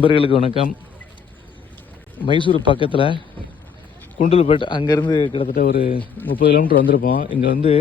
நண்பர்களுக்கு வணக்கம். மைசூர் பக்கத்தில் குண்டல்பேட் அங்கேருந்து கிட்டத்தட்ட ஒரு முப்பது கிலோமீட்டர் வந்திருப்போம். இங்கே வந்து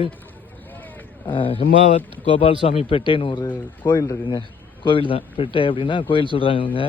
ஹிமாவத் கோபால் சுவாமி பெட்டைன்னு ஒரு கோயில் இருக்குங்க. கோவில் தான் பெட்டை அப்படின்னா கோயில் சொல்கிறாங்க இவங்க.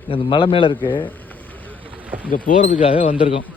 இங்கே அந்த மலை மேலே இருக்குது இங்கே போகிறதுக்காக வந்திருக்கோம்.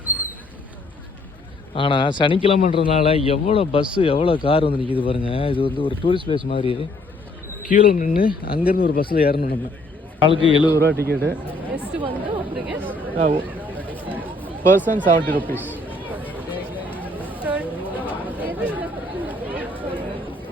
ஆனால் சனிக்கிழமைன்றதுனால எவ்வளோ பஸ்ஸு எவ்வளோ கார் வந்து நிற்கிது பாருங்கள் இது வந்து ஒரு டூரிஸ்ட் பிளேஸ் மாதிரி. க்யூவில் நின்று அங்கேருந்து ஒரு பஸ்ஸில் ஏறணும் நம்ம. ஆளுக்கு எழுபது ரூபா டிக்கெட்டு ಎಷ್ಟು ಬಂದು ಒಬ್ಬರಿಗೆ ಪರ್ಸನ್ ಸೆವೆಂಟಿ ರುಪೀಸ್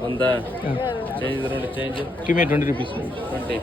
ಒಂದ ಚೇಂಜ್ ಇದ್ರಲ್ಲಿ ಚೇಂಜ್ கிமே டுவெண்ட்டி ருபீஸ் ಟ್ವೆಂಟಿ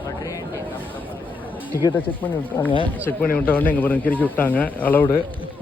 டிக்கெட்டை செக் பண்ணி விட்டாங்க செக் பண்ணி விட்ட உடனே இங்கே பாருங்க கிறுக்கி விட்டாங்க அலௌடு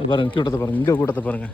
பாருங்க கூட்டத்தை பாருங்க இங்கே கூட்டத்தை பாருங்க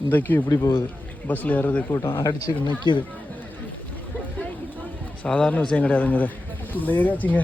இந்த கியூ இப்படி போகுது பஸ்ஸில் ஏறுறது கூட்டம் அடிச்சு நிற்கிது சாதாரண விஷயம் கிடையாதுங்க இது இந்த ஏரியாச்சுங்க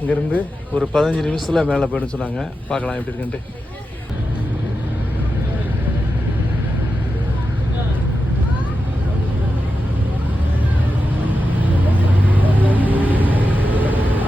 இங்கேருந்து ஒரு பதினஞ்சு நிமிஷத்தில் மேலே போயிடும் சொன்னாங்க. பார்க்கலாம் எப்படி இருக்குன்ட்டு.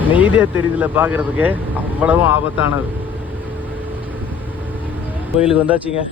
நீதியாக தெரியுதுல பார்க்குறதுக்கு அவ்வளவும் ஆபத்தானது. கோயிலுக்கு வந்தாச்சுங்க.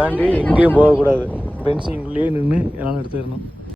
தாண்டி எங்கேயும் போகக்கூடாது. பென்சிங்குள்ளேயே நின்று எல்லாம் எடுத்துடணும்